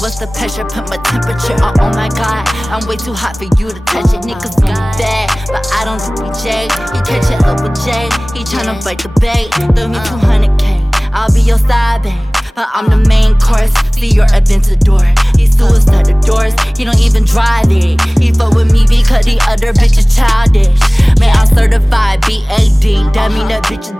what's the pressure? Put my temperature on, oh my god. I'm way too hot for you to touch it. Niggas be bad, but I don't do BJ. He catch it up with Jay. He tryna bite the bait. Throw me 200k. I'll be your side babe. But I'm the main course. See your Aventador. He suicide the doors. He don't even drive it. He fuck with me because the other bitch is childish. Man, I'm certified BAD. That mean that bitch is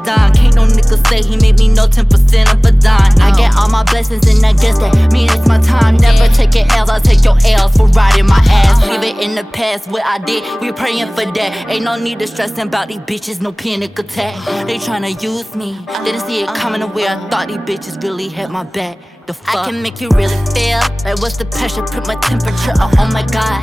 done. Can't no nigga say he made me no 10% of a dime. I get all my blessings and I guess that mean it's my time. Never take your L's, I take your L's for riding my ass. Leave it in the past, what I did, we praying for that. Ain't no need to stressing about these bitches, no panic attack. They tryna use me, didn't see it coming away. I thought these bitches really had my back. The fuck? I can make you really feel like what's the pressure? Put my temperature up. Oh my god,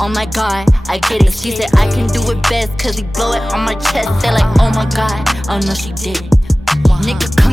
oh my god, I get it. She said I can do it best, cause he blow it on my chest. They like, oh my god, oh no, she come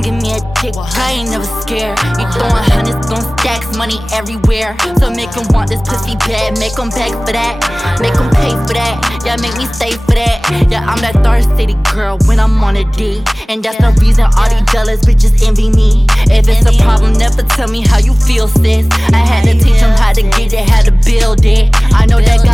give me a dick, I ain't never scared. You throwing hundreds, throwing stacks, money everywhere. So make him want this pussy bad, make him beg for that, make him pay for that. Yeah, make me stay for that. Yeah, I'm that Third City girl when I'm on a D. And that's the reason all these jealous bitches envy me. If it's a problem, never tell me how you feel, sis. I had to teach him how to get it, how to build it. I know that guy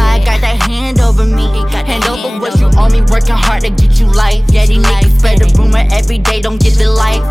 spread every day, don't give it life.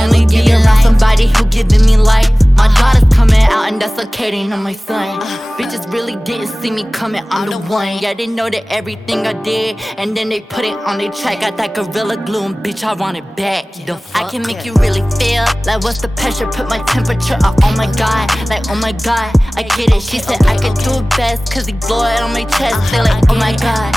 Only be around somebody who giving me life. My daughter's coming out, and that's okay, they know my son. Bitches really didn't see me coming, I'm the one. Yeah, they know that everything I did, and then they put it on their track. Got that gorilla glue, and bitch, I want it back. The fuck? I can make you really feel like what's the pressure? Put my temperature up, oh my god, like oh my god, I get it. She said I could do it best, cause he blow it on my chest. They like, oh my god,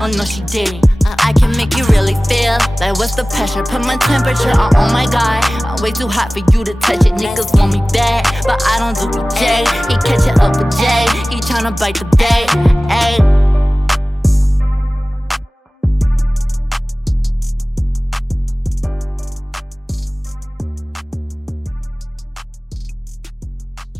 oh no, she didn't. I can make you really feel like what's the pressure? Put my temperature on, oh my god. I'm way too hot for you to touch it. Niggas want me bad, but I don't do BJ. He catch it up with Jay. He tryna bite the bait. Ayy.